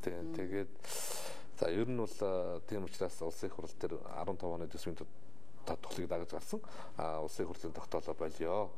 Тийм тэгээд за ер нь бол тийм учраас улсын их хурл дээр 15 оны төсвийн тодтолыг дагаж гарсан. А улсын хурлын тогтоолоо болио.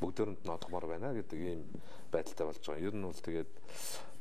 Бүгдөөрэнд нь одгомоор байна гэдэг ийм байдалтай болж байгаа. Ер нь бол тэгээд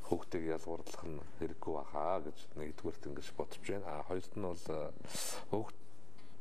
хүүхдийг ялгуурлах нь хэрэггүй баха гэж нэгдүгээрт ингэж бодож байна. А хоёрт нь бол хүүхд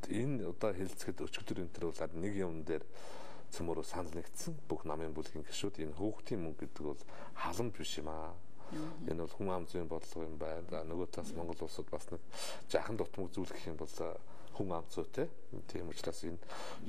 энэ одоо хэлцэхэд өчигдөр энэ төр бол нэг юм дээр цөмөрөө санал нэгдсэн бүх намын бүлгийн гишүүд энэ хүүхдийн мөнгө гэдэг бол халамж биш юм аа. Энэ бол хүн ам зүйн бодлого юм байна. Нөгөө талаас Монгол улсад бас нэг жаахан дутмаг зүйл гэх юм бол хүн ам зүйтэй. Тийм учраас энэ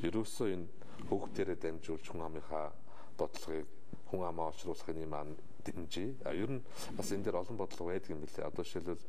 ерөөсөө энэ хүүхдээрээ дамжуулж хүн амынхаа бодлогыг хүн амаа олшруулахын юм аа дэмжиж. А ер нь бас энэ дээр олон бодлого байдаг юм билээ. Одоо жишээлбэл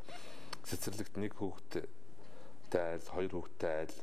цэцэрлэгт нэг хүүхэд хүүхдтэй айл, хоёр хүүхдтэй айл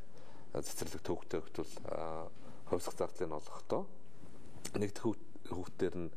цэцэрлэг төвхтэй хөвтөл хувьсах зардлыг олохдоо нэг хүүхдээр нь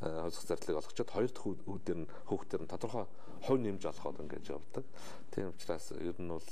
хувьсах зардлыг олгочод хоёр дахь хүүхдээр нь хүүхдээр нь тодорхой хувь нэмж олоход ингэж явдаг. Тийм учраас ер нь бол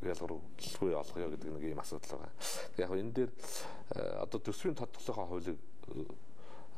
ялгаргүй олгоё гэдэг нэг юм асуудал байгаа. Яг энэ дээр одоо төсвийн тодтолгоо хуулийг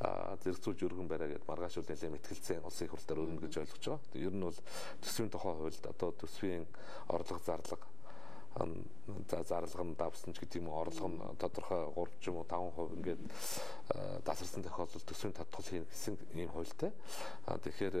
а зэрэгцүүлж өргөн барай гэдээ маргааш үл нэлээд мэтгэлцэн улсын хурлаар өрнө гэж ойлгож байгаа. Ер нь бол төсвийн тухай хуульд одоо төсвийн орлого зарлага за зарлага нь давсан ч гэдэг юм уу орлого нь тодорхой 3 ч юм уу 5% ингээд дасарсан тохиолдолд төсвийн тодтол хийнэ гэсэн ийм хуультай. Тэгэхээр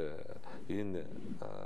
энэ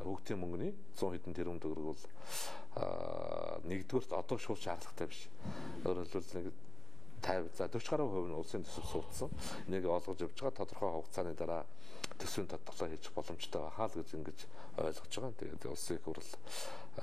хөгтийн мөнгөний 100 хэдэн тэрбум төгрөг бол нэгдүгürt одоо шууд шаардлагатай биш. Өөрөөр хэлбэл нэг 50 за 40 гаруй хувь нь улсын төсөв суудсан. Энийг олгож явж байгаа тодорхой хугацааны дараа төсвийн тодтолоо хийж боломжтой байхаа л гэж ингэж ойлгож байгаа. Тэгээд улсын их хурл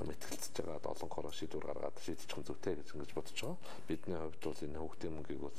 мэтгэлцэж байгаа олон хороо шийдвэр гаргаад шийдчих зүйтэй гэж ингэж бодож байгаа. Бидний хувьд бол энэ хүүхдийн мөнгийг бол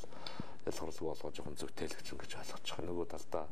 ялгарлагүй болгож жоохон зүйтэй л гэж ингэж ойлгож байгаа. Нөгөө талдаа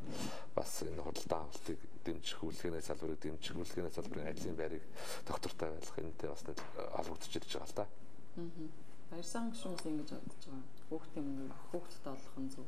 бас энэ худалдаа авалтыг дэмжих үйлчлэгээний салбарыг дэмжих үйлчлэгээний салбарын ажлын байрыг доктортой байлгах энэтэй бас олгогдож ирж байгаа л да. Аа Баярсан гүшүүнээс ингэж бодож байгаа. Хүүхдийн мөнгө хүүхдэд олох нь зөв.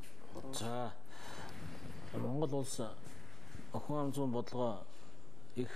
За. Монгол улс охин ам зүүн бодлогоо их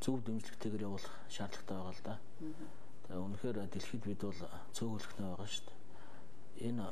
зөв дэмжлэгтэйгээр явуулах шаардлагатай байгаа л да. Тэгээ үнэхээр дэлхийд бид бол цөөхөлтнө байгаа шүү дээ. Энэ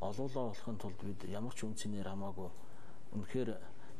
олоолаа болохын тулд бид ямар ч үнцээр хамаагүй үнэхээр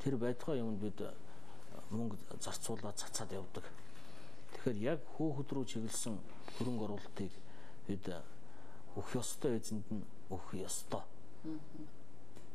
тэр байтугай юмд бид мөнгө зарцуулаад цацаад явдаг. Тэгэхээр яг хүүхэд рүү чиглэсэн хөрөнгө оруулалтыг бид өгөх ёстой эзэнд нь өгөх ёстой.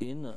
Энэ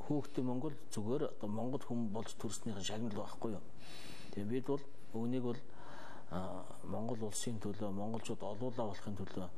хүүхдийн Монгол зүгээр одоо Монгол хүн болж төрснийхэн шагнал байхгүй юу. Тэгээ бид бол үүнийг бол Монгол улсын төлөө монголчууд олуулаа болохын төлөө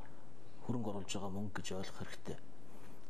хөрөнгө оруулж байгаа мөнгө гэж ойлгох хэрэгтэй.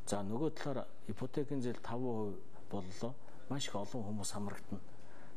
За нөгөө талаар ипотекийн зээл 5% боллоо. Маш их олон хүмүүс хамрагдана.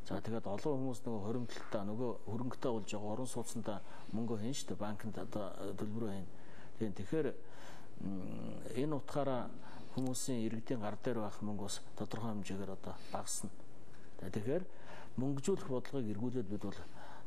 За тэгээд олон хүмүүс нөгөө хоримтлалтаа нөгөө хөрөнгөтэй болж байгаа орон сууцсандаа мөнгө хийн штэ банкнд одоо төлбөрөө хийн Тийм тэгэхээр энэ утгаараа хүмүүсийн иргэдийн гар дээр байх мөнгө бас тодорхой хэмжээгээр одоо багасна. Тэгэхээр мөнгөжүүлэх бодлогыг эргүүлээд бид бол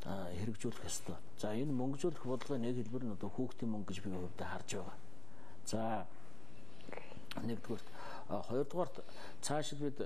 хэрэгжүүлэх ёстой. За энэ мөнгөжүүлэх бодлогын нэг хэлбэр нь одоо хүүхдийн мөнгө гэж би хувьдаа харж байгаа. За нэгдүгээр хоёрдугаарт цаашид бид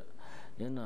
энэ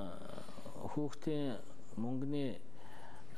хүүхдийн мөнгөний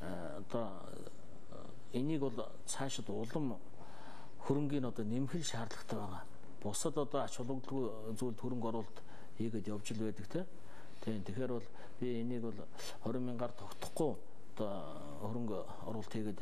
одоо энийг бол цаашид улам хөрөнгийн одоо нэмэх шаардлагатай байгаа. Бусад одоо ач холбогдолгүй зүйлд хөрөнгө оруулалт хийгээд явж л байдаг тийм. Тэгэхээр бол би энийг бол 20 мянгаар тогтохгүй одоо хөрөнгө оруулалт хийгээд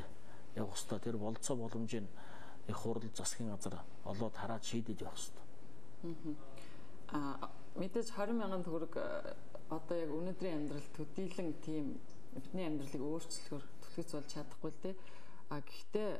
явах хэрэгтэй. Тэр болцоо боломжийг их хурал засгийн газар олоод хараад шийдэж явах хэрэгтэй. Аа мэдээж 20 мянган төгрөг одоо яг өнөөдрийн амьдралд төдийлөн тийм бидний амьдралыг өөрчлөхөөр түлхэж болж чадахгүй л дээ. А гэхдээ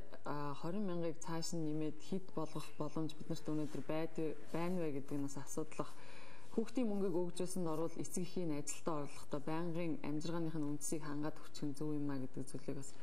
20 мянгаыг цааш нь нэмээд хэд болгох боломж биднэрт өнөөдөр байна вэ гэдэг нь бас асуудлах хүүхдийн мөнгийг өгжөөсөнд орвол эцэг эхийн ажилдаа орлохдоо байнгын амжиргааных нь үндсийг хангаад өчгөн зөв юм а гэдэг зүйлийг бас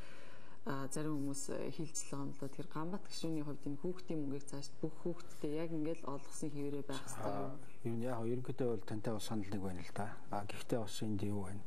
зарим хүмүүс хэлж байгаа юм л да. Тэр гамбат гişүүний хувьд энэ хүүхдийн мөнгийг цааш бүх хүүхдтэй яг ингээл олгосон хിവэрэ байх хэрэгтэй. Юу яг ерөнхийдөө бол тантай бас санал нэг байна л да. А гэхдээ бас энд юу байна?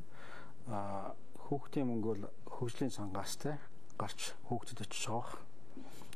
А хүүхдийн мөнгө бол хөгжлийн сангаас те гарч хөөгдөд очиж байгаа.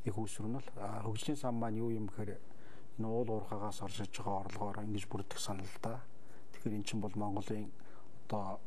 Их үүсвэр нь бол хөгжлийн сан маань юу юм гэхээр энэ уул уурхаагаас орж иж байгаа орлогоор ингэж бүрдэх санал л да. Тэгэхээр эн чинь бол Монголын одоо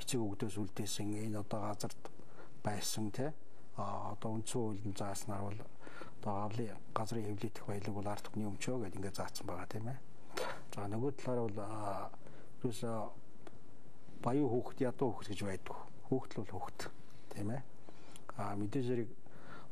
эцэг өвгдөөс үлдээсэн энэ одоо газарт байсан те а одоо үндсэн хуулийн зааснаар бол одоо авлын газрын хэвлэлтэх баялаг бол ард түмний өмчөө гэдээ ингээд заасан байгаа тийм ээ. За нөгөө талаар бол ерөөсөө баян хүүхэд ядуу хүүхэд гэж байдаг Хүүхдэл бол хүүхд тийм ээ. А мэдээж хэрэг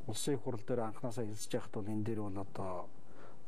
улсын хурал дээр анханасаа хэлж яхад бол энэ дээр бол одоо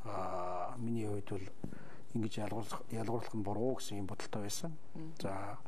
а миний хувьд бол ингэж ялгуулах ялгуурлах нь буруу гэсэн юм бодолтой байсан. За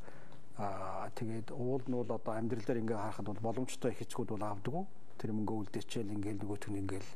аа тэгээд уул нь бол одоо амьдрал дээр ингээ харахад бол боломжтой их хэцгүүд бол авдаггүй. Тэр мөнгө үлдээчээл ингээл нөгөөх нь ингээл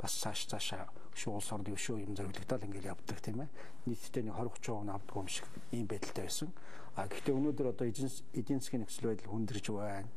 бас цааш цаашаа шүү улс орны өшөө юм зориулагдаад ингээл явдаг тийм ээ. Нийтдээ нэг 20 30% нь авдаггүй юм шиг ийм байдалтай байсан. А гэхдээ өнөөдөр одоо эдийн засгийн нөхцөл байдал хүндэрж байна.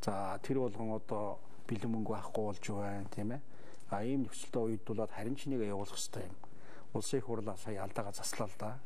За тэр болгон одоо бэлэн мөнгө байхгүй болж байна тийм ээ. А ийм нөхцөлтэй үед бол харин ч нэгэ явуулах хэрэгтэй юм. Улсын их хурлаа сая алдаага заслаа л да.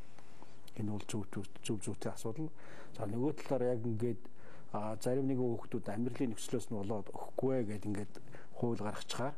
Энэ бол зөв зөв зүйтэй асуудал. За нөгөө талаар яг ингээд зарим нэгэн хүүхдүүд амьдралын нөхцлөөс нь болоод өгөхгүй гэд ингээд хууль гаргачаар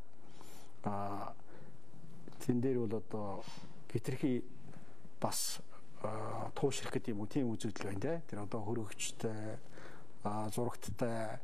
а тэн дээр бол одоо гитрхи бас туушрах гэдэг юм уу тийм үзэгдэл байна те тэр одоо хөрөгчтэй зурагттай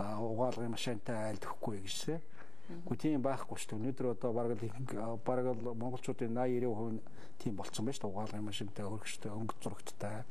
угаалгын машинтай айлд өгөхгүй гэж те Гэхдээ тийм байхгүй шүү дээ. Өнөөдөр одоо бараг л бараг л монголчуудын 80 90% тийм болцсон байна шүү дээ. Угаалгын машинтай, хөрөгчтэй, өнгө зурагттай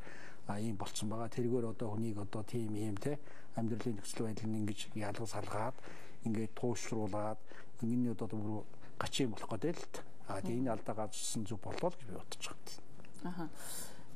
а ийм болцсон байгаа. Тэргээр одоо хүнийг одоо тийм ийм те амьдралын нөхцөл байдал нь ингэж ялгаж салгаад ингээд туушруулад ингээд одоо бүр гачин болох гэдэг л та. А тэгээ энэ алдаа гарсан зүг болоо гэж би бодож байгаа. Аха.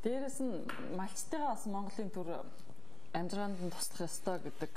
Дээрэс нь малчтайгаа бас Монголын төр амьдраанд нь туслах ёстой гэдэг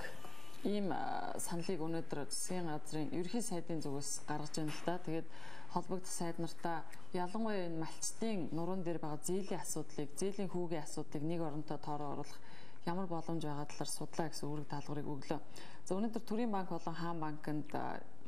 ийм саналыг өнөөдөр засгийн газрын ерхий сайдын зүгээс гаргаж байна л да. Тэгээд холбогдох сайд нартаа ялангуяа энэ малчтын нуруунд дээр байгаа зээлийн асуудлыг, зээлийн хүүгийн асуудлыг нэг оронтой тоороо оруулах ямар боломж байгаа талаар судлаа гэсэн үүрэг даалгаврыг өглөө. За өнөөдөр Төрийн банк болон Хаан банкнд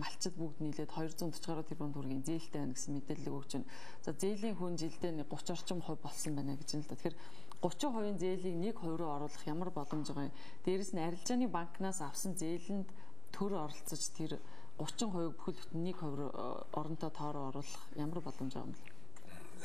малчид бүгд нийлээд 240 гаруй тэрбум төгрөгийн зээлтэй байна гэсэн мэдээлэл өгч байна. За зээлийн хүн жилдээ 30 орчим хувь болсон байна гэж юм л да. Тэгэхээр 30% зээлийг нэг хувируу оруулах ямар боломж байгаа юм. Дээрэс нь арилжааны банкнаас авсан зээлэнд төр оролцож тэр 30% бүхэл бүтэн нэг хувир оронтой тоороо оруулах ямар боломж байгаа юм бэ?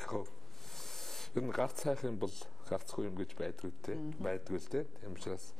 Яг ер нь гарц хайх юм бол гарцгүй юм гэж байдгүй те байдгүй л те тийм учраас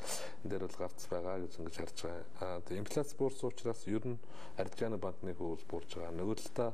энэ дээр бол гарц байгаа гэж ингэж харж байгаа. Аа тийм инфляц буурсан учраас ер нь арилжааны банкны хөвөл буурж байгаа. Нөгөө талаа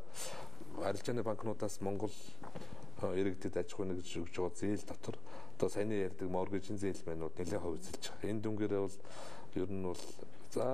арилжааны банкнуудаас Монгол иргэдэд аж ахуй нэгж өгж байгаа зээл дотор одоо саяны ярьдаг моргежийн зээл байнууд нэлээд хувьцэлж байгаа. Энэ дүнгээрээ бол ер нь бол за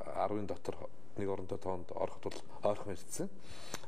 10-ын дотор нэг оронтой тоонд ороход бол ойрхон ирсэн.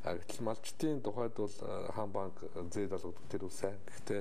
А гэтэл малчтын тухайд бол хаан банк зээл болгодог тэр үл сайн. Гэхдээ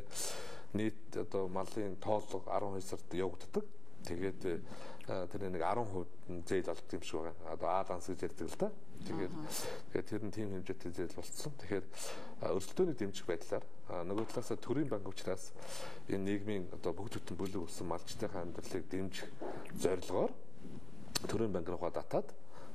нийт одоо малын тоолго 12 сард явагддаг. Тэгээд тэр нэг 10% зээл олддог юм шиг байгаа. Одоо А данс гэж ярьдаг л да. Тэгээд тэгээд тэр нь тийм хэмжээтэй зээл болцсон. Тэгэхээр өрсөлдөөний дэмжих байдлаар нөгөө талаас төрийн банк учраас энэ нийгмийн одоо бүгд бүтэн бүлэг болсон малчтынхаа амьдралыг дэмжих зорилгоор төрийн банк руугаа татаад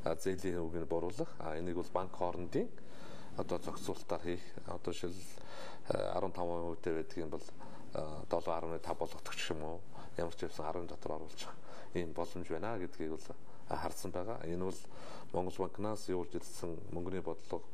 зээлийн үгийг боруулах. Энийг бол банк хоорондын одоо зохицуулалтаар хийх. Одоо шил 15% дээр байдаг юм бол 7.5 болгох ч юм уу ямар ч явсан 10 дотор оруулж байгаа ийм боломж байна гэдгийг бол харсан байгаа. Энэ бол Монгол банкнаас явуулж ирсэн мөнгөний бодлого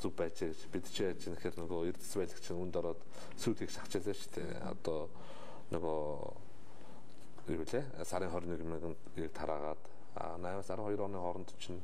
зүг байж гэж бид ч яаж нэхэр нөгөө эрдэс байлагч үнд ороод сүйдгийг шахчихлаа шүү дээ. Одоо нөгөө юу вэ? Сарын 21 мянган тараагаад 8-аас 12 оны хооронд чинь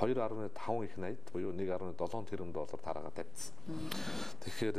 2.5 их найд буюу 1.7 тэрбум доллар тараагаад тавьсан. Тэгэхээр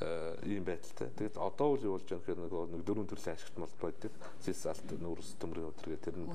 э, ийм байдалтай. Тэгээд одоо үл юу болж байгаа гэхээр нөгөө нэг дөрвөн төрлийн ашигт мал байдаг. Зис алт нүүрс төмрийн өдргээ тэр нь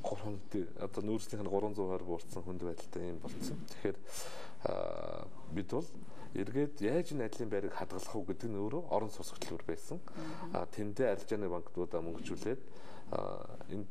3 одоо нүүрснийх нь 320 буурсан хүнд байдалтай ийм болсон. Тэгэхээр бид бол эргээд яаж энэ ажлын байрыг хадгалах вэ гэдэг нь өөрөө орон сууц хөтөлбөр байсан. А тэндээ арилжааны банкнуудаа мөнгөжүүлээд энэ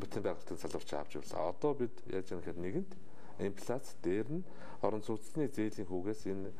бүтэн байгуулалтын салбарч авч явлаа. Одоо бид яаж яах гэхээр нэгэнд инфляц дээр нь орон сууцны зээлийн хүүгээс энэ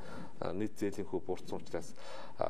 нийт зээлийн хүү буурсан учраас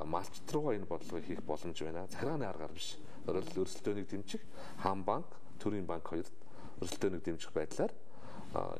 малчт руугаа энэ бодлогыг хийх боломж байна. Захиргааны аргаар биш. Өөрөөр өрсөлдөөнийг дэмжих хаан банк, төрийн банк хоёрт өрсөлдөөнийг дэмжих байдлаар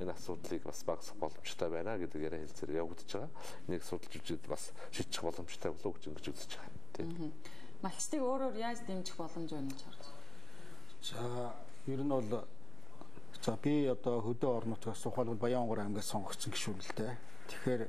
энэ асуудлыг бас багасгах боломжтой байна гэдэг яриа хэлцээр явагдаж байгаа. Энийг судалж үзээд бас шийдчих боломжтой болов уу гэж ингэж үзэж байгаа. Тийм. Малчтыг өөрөөр яаж дэмжих боломж байна гэж харж байна? За ер нь бол за би одоо хөдөө орнот асуухал бол Баянгор аймгаас сонгогдсон гишүүн л дээ. Тэгэхээр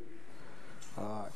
а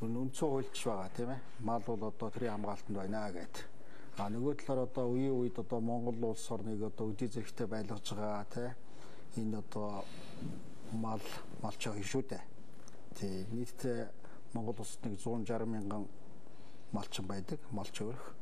үнцэн хуульч байгаа тийм ээ. Мал бол одоо тэрийн хамгаалтанд байна гэд. А нөгөө талаар одоо үеийн үед одоо Монгол улс орныг одоо үдий зэрэгтэй байлгаж байгаа тийм энэ одоо мал малч байгаа шүү дээ. Тий нийтдээ Монгол улсад нэг 160 мянган малчин байдаг, малч өрх.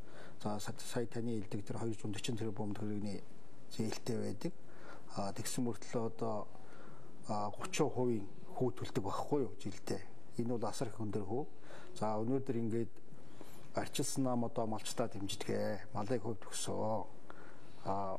За сая таны хэлдэг тэр 240 тэрбум төгрөгийн зээлтэй байдаг. А тэгсэн мөртлөө одоо 30% хүү төлдөг байхгүй юу жилдээ. Энэ бол асар их өндөр хүү. За өнөөдөр ингээд арчилсан нам одоо малчтаа дэмждэгэ. Малыг хувьд өсөө. А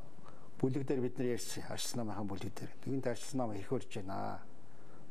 бүлэг дээр бид нар ярьсан арчилсан намынхан бүлэг дээр. Тэгэнт арчилсан нам их хөрж байна.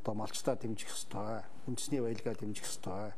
Одоо малчтаа дэмжих ёстой. Үндэсний баялгаа дэмжих ёстой.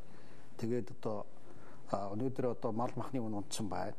Тэгээд одоо өнөөдөр одоо мал махны үн унтсан байна.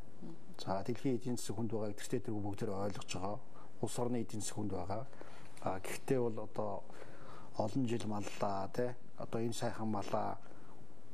За дэлхийн эдийн засаг хүнд байгаа гэдэгтээ тэр бүгд ойлгож байгаа. Улс орны эдийн засаг хүнд байгаа. А гэхдээ бол одоо олон жил маллаа тий одоо энэ сайхан малаа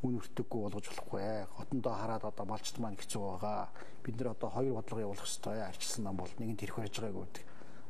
үн өртөггүй болгож болохгүй. Хотондоо хараад одоо малчт маань хэцүү байгаа. Бид нэр одоо хоёр бодлого явуулах хэрэгтэй. Арчилсан нам бол нэгэн тэрх байж байгааг үүдэг.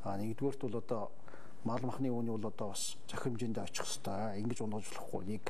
А нэгдүгээрт бол одоо мал махны үн бол одоо бас зохимжинд очих хэрэгтэй. Ингэж унгаж болохгүй. Нэг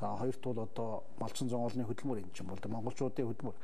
За хоёрт бол одоо малчин зонгоолны хөдөлмөр энэ чинь бол монголчуудын хөдөлмөр.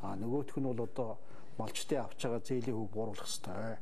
А нөгөөх нь бол одоо малчтын авч байгаа зээлийн хөв бууруулах хэрэгтэй.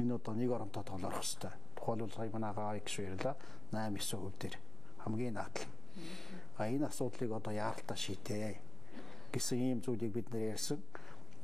Энэ одоо нэг оронтой тоолорох хэрэгтэй. Тухайлбал сая манайгаа их шүү ярьла 8 9 хөв дээр хамгийн наадлан. А энэ асуудлыг одоо яаралтай шийтээ гэсэн ийм зүйлийг бид нэр ярьсан.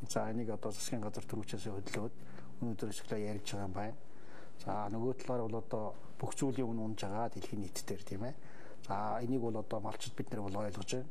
За энийг одоо засгийн газар төрүүчээс хөдлөөд өнөөдөр өсгөлөө ярьж байгаа юм байна. За нөгөө талаар бол одоо бүх зүйлийн үн унж байгаа дэлхийн нийтдэр тийм ээ За энийг бол одоо малчд бид нар бол ойлгож байна.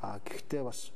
А гэхдээ бас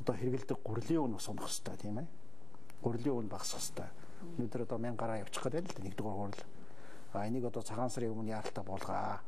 одоо хэрэгэлдэг гурлийн үн бас унах хэрэгтэй тийм ээ. Гурлийн үн багасах хэрэгтэй. Өнөөдөр одоо 1000 гараа явчих байна л да нэгдүгээр гурил. А энийг одоо цагаан сарын өмнө яаралтай болгоо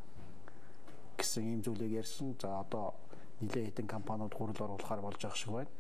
гэсэн ийм зүйлийг ярьсан. За одоо нэлээд хэдэн компаниуд гурил оруулахаар болж байгаа шиг байна.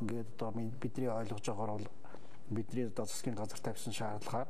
Ингээд одоо бидний ойлгож байгаагаар бол бидний одоо засгийн газар тавьсан шаардлагаар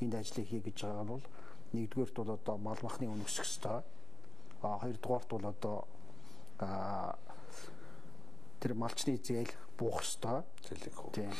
энд ажлыг хий гэж байгаа бол нэгдүгээрт бол одоо мал махны үн өсөх ёстой А хоёрдугаарт бол одоо а тэр малчны зээл буух ёстой. Зээлэх үү. Тийм.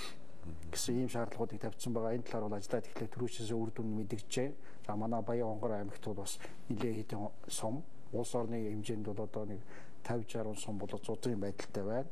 гэсэн ийм шаардлагуудыг тавьсан байгаа. Энэ талаар бол ажиллаад эхлэх төрүүчээс үр дүн мэдгджээ. За манай Баян Хонгор аймагт бол бас нэлээд хэдэн сум улс орны хэмжээнд бол одоо нэг 50 60 сум болоод зузын байдалтай байна.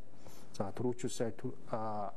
За төрүүчөөсөө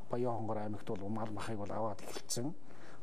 Баян Хонгор аймагт бол мал махыг бол аваад эхэлсэн.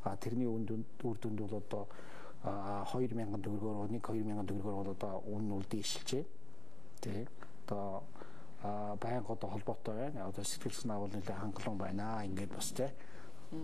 А тэрний үр дүнд бол одоо 2000 төгрөгөөр нэг 2000 төгрөгөөр бол одоо үн нь дээшилжээ. Тэ. Одоо байнга одоо холбоотой байна. Одоо сэтгэл санаа бол нэлээд хангалуун байна. Ингээд бас тэ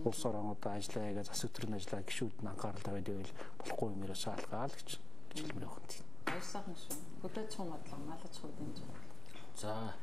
улс орон одоо ажиллаа яга засаг төрний ажиллаа гişүүд нь анхаарал тавиад байвал болохгүй юм ерөөсөө алгаа л гэж хэлмээр байна Баярлалаа шүү. Хөдөө чухал бодлого малаж хуу дэмж байна. За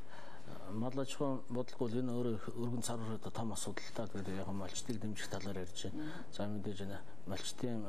малаж хуу бодлого энэ өөрөө өргөн цар одоо том асуудал та гэдэг яг малчтыг дэмжих талаар ярьж байна. За мэдээж энэ малчтын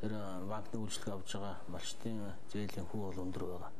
тэр банкны үйлчлэг авж байгаа малчтын зээлийн хүү бол өндөр байгаа.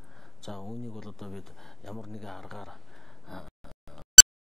За үүнийг бол одоо бид ямар нэгэн аргаар